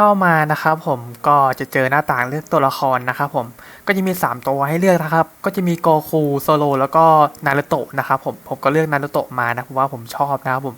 เข้ามานะครับผมก็จะเจอหน้าต่างเลือกตัวละครนะครับผมก็จะมี 3 ตัวให้เลือกนะครับ ก็จะมีโกคูโซโลแล้วก็นารูโตะนะครับผมผมก็เลือกนารูโตะมานะเพราะว่าผมชอบนะครับผม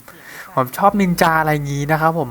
ผมชอบนินจาอะไรงี้นะครับผม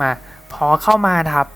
มาพอเข้ามานะครับ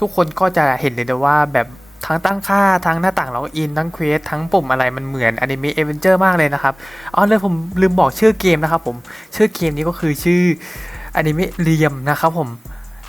ทุกคนก็จะเห็นเลยนะว่าแบบทั้งตั้งค่าทั้งหน้าต่างล็อกอินทั้งเควสทั้งปุ่มอะไรมันเหมือนอนิเมะเอเวนเจอร์มากเลยนะครับอ๋อเลยผมลืมบอกชื่อเกมนะครับผมชื่อเกมนี้ก็คือชื่ออนิเมะเรียมนะครับผม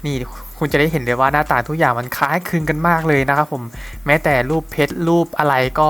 นี่คุณจะได้เห็นเลยว่าหน้าตาทุกอย่างมันคล้ายคลึงกันมากเลยนะครับผมแม้แต่รูปเพชรรูปอะไรก็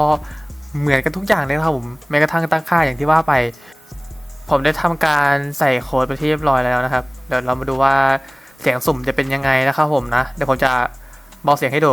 เหมือนกันทุกอย่างเลยครับผมแม้กระทั่งตั้งค่าอย่างที่ว่าไป ผมได้ทำการใส่โค้ดไปที่เรียบร้อยแล้วนะครับ เดี๋ยวเรามาดูว่าเสียงสุ่มจะเป็นยังไงนะครับผมนะเดี๋ยวผมจะบอกเสียงให้ดู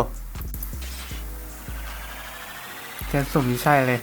เสียงสุ่มนี่ใช่เลย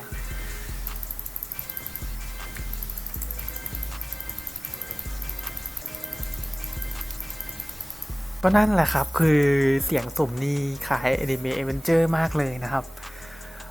ก็นั่นแหละครับ คือเสียงสมนี่คล้ายอนิเมะเอเวนเจอร์มากเลยนะครับ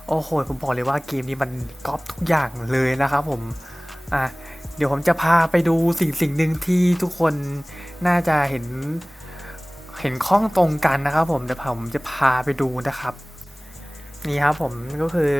โอ้โห ผมบอกเลยว่าเกมนี้มันก๊อปทุกอย่างเลยนะครับผม อะ เดี๋ยวผมจะพาไปดูสิ่งสิ่งหนึ่งที่ทุกคนน่าจะเห็น เห็นข้องตรงกันนะครับผมเดี๋ยวผมจะพาไปดูนะครับนี่ครับผมก็คือ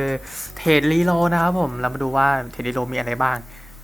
เทรดรีโลนะครับผมเรามาดูว่าเทรดรีโลมีอะไรบ้าง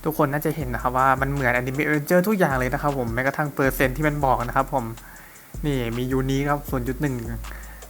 ทุกคนน่าจะเห็นนะครับว่ามันเหมือนอนิเมะเอเวนเจอร์ทุกอย่างเลยนะครับผมแม้กระทั่งเปอร์เซ็นต์ที่มันบอกนะครับผม นี่มียูนีครับส่วนจุดหนึ่ง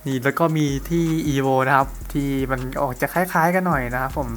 นี่แล้วก็มีที่ EVO นะครับ ที่มันออกจะคล้ายๆกันหน่อยนะครับผม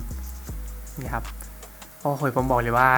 นี่ครับ โอ้โหผมบอกเลยว่า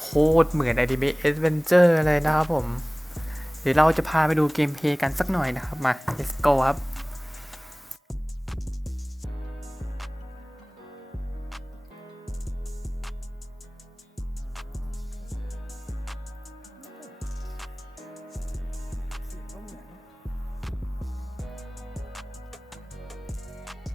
โคตรเหมือนอนิเมะเอดเวนเจอร์เลยนะครับผม เดี๋ยวเราจะพาไปดูเกมเพลย์กันสักหน่อยนะครับ มา let's go ครับ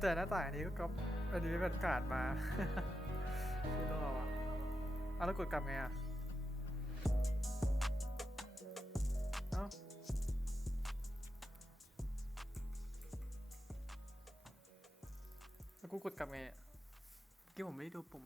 แต่หน้าต่างนี้ก็ก๊อปอันนี้เป็นการดมาไม่ต้องเอาอะเอาแล้วกดกลับไงอะเอ้าแล้วกูกดกลับไงอะเมื่อกี้ผมไม่ได้ดูปุ่ม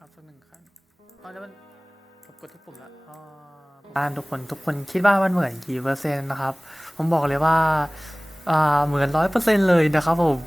อัพสักหนึ่งครั้งอ๋อแล้วมันผมกดทุกปุ่มแล้วอ่า บ้านทุกคนทุกคนคิดว่ามันเหมือนกี่เปอร์เซ็นต์นะครับ ผมบอกเลยว่าอ่าเหมือนร้อยเปอร์เซ็นต์เลยนะครับผม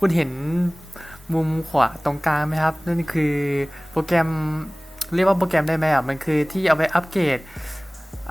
คุณเห็นมุมขวาตรงกลางไหมครับ นั่นคือโปรแกรมเรียกว่าโปรแกรมได้ไหมอะมันคือที่เอาไว้อัปเกรด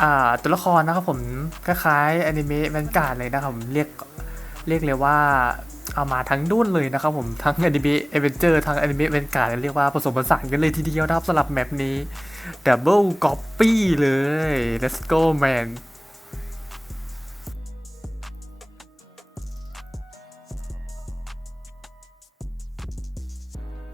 อ่าตัวละครนะครับผมคล้ายๆอนิเมะแวนการ์ดเลยนะครับผมเรียกเรียกเลยว่า เอามาทั้งดุนเลยนะครับผมทั้งอนิเมะเอเวนเจอร์ทั้งอนิเมะเวนการ์ดเรียกว่าผสมผสานกันเลยทีเดียวนะครับสำหรับแมปนี้ดับเบิลก๊อปปี้เลย Let's go man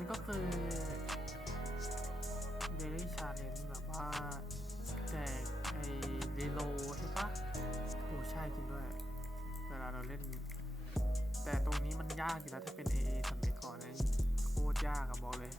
มันก็คือ Daily Challenge แบบว่าแจกไอ้รีโลใช่ปะโอ้ใช่จริงด้วย เวลาเราเล่น แต่ตรงนี้มันยากอยู่นะถ้าเป็น AA สมัยก่อนนะโคตรยากอะบอกเลย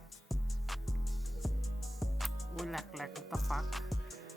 อุ้ยแหลกแหลกตะฟัก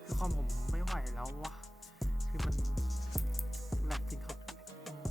คือความผมไม่ไหวแล้ววะคือมันแหลกจริงครับอืม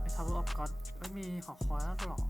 ไอ้ Tower of God ไม่มีหอคอยแล้วหรอ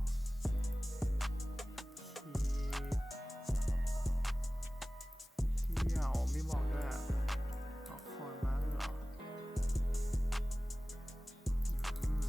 ไม่บอกด้วยอะหอคอยมาแล้วเหรออืม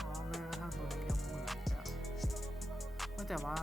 อ๋อแม้กระทั่งตัวนี้ยังเหมือนจะก็แต่ว่า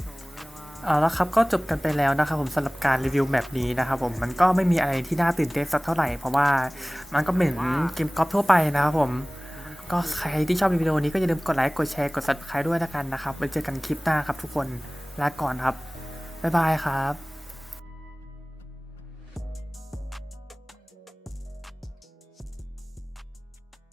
โชว์ได้ว่าเอาละครับก็จบกันไปแล้วนะครับผมสำหรับการรีวิวแมปนี้นะครับผมมันก็ไม่มีอะไรที่น่าตื่นเต้นสักเท่าไหร่เพราะว่ามันก็เหมือนเกมกอล์ฟทั่วไปนะครับผม ก็ใครที่ชอบวิดีโอนี้ก็อย่าลืมกดไลค์ กดแชร์ กด subscribe ด้วยละกันนะครับไว้เจอกันคลิปหน้าครับทุกคน ลาก่อนครับ บ๊ายบายครับ